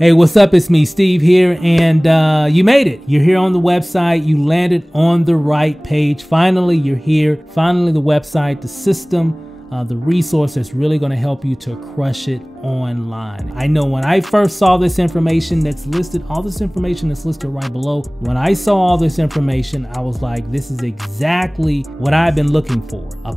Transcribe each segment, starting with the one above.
Hey, what's up? It's me, Steve here, and uh, you made it. You're here on the website. You landed on the right page. Finally, you're here. Finally, the website, the system, uh, the resource that's really going to help you to crush it online. I know when I first saw this information that's listed, all this information that's listed right below, when I saw all this information, I was like, this is exactly what I've been looking for. A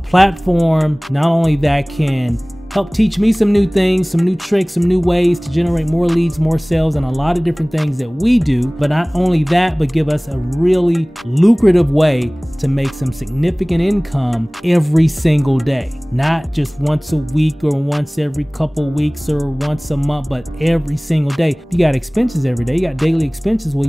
platform, not only that can help teach me some new things, some new tricks, some new ways to generate more leads, more sales, and a lot of different things that we do. But not only that, but give us a really lucrative way to make some significant income every single day. Not just once a week or once every couple weeks or once a month, but every single day. You got expenses every day. You got daily expenses where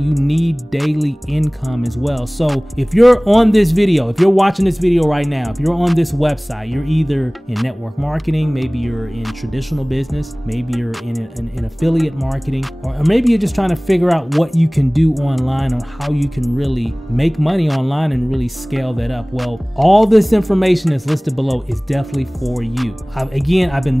you need daily income as well. So if you're on this video, if you're watching this video right now, if you're on this website, you're either in network marketing, maybe you're in traditional business, maybe you're in, in, in affiliate marketing, or, or maybe you're just trying to figure out what you can do online or how you can really make money online and really scale that up. Well, all this information that's listed below is definitely for you. I, again, I've been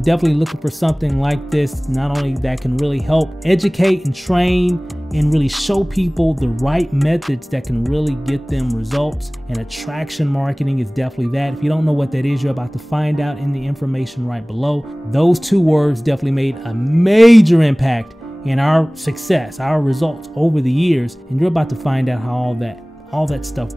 definitely looking for something like this, not only that can really help educate and train and really show people the right methods that can really get them results. And attraction marketing is definitely that. If you don't know what that is, you're about to find out in the information right below. Those two words definitely made a major impact in our success, our results over the years. And you're about to find out how all that all that stuff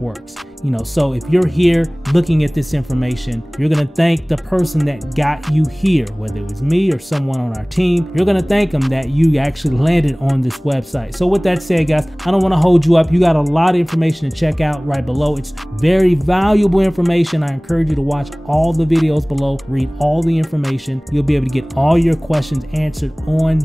works. You know, so if you're here looking at this information, you're going to thank the person that got you here, whether it was me or someone on our team. You're going to thank them that you actually landed on this website. So with that said, guys, I don't want to hold you up. You got a lot of information to check out right below. It's very valuable information. I encourage you to watch all the videos below, read all the information. You'll be able to get all your questions answered on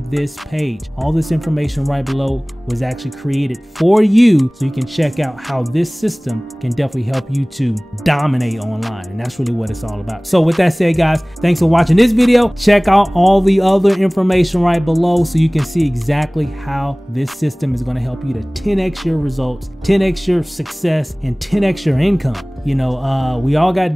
this page. All this information right below was actually created for you so you can check out how this system can definitely help you to dominate online. And that's really what it's all about. So with that said, guys, thanks for watching this video. Check out all the other information right below so you can see exactly how this system is going to help you to 10x your results, 10x your success, and 10x your income. You know, uh, we all got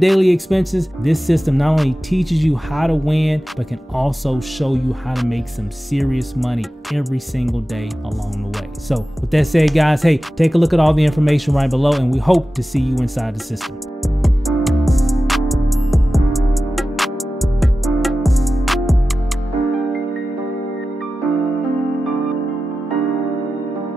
daily expenses. This system not only teaches you how to win, but can also show you how to make some serious money every single day along the way. So with that said, guys, hey, take a look at all the information right below and we hope to see you inside the system.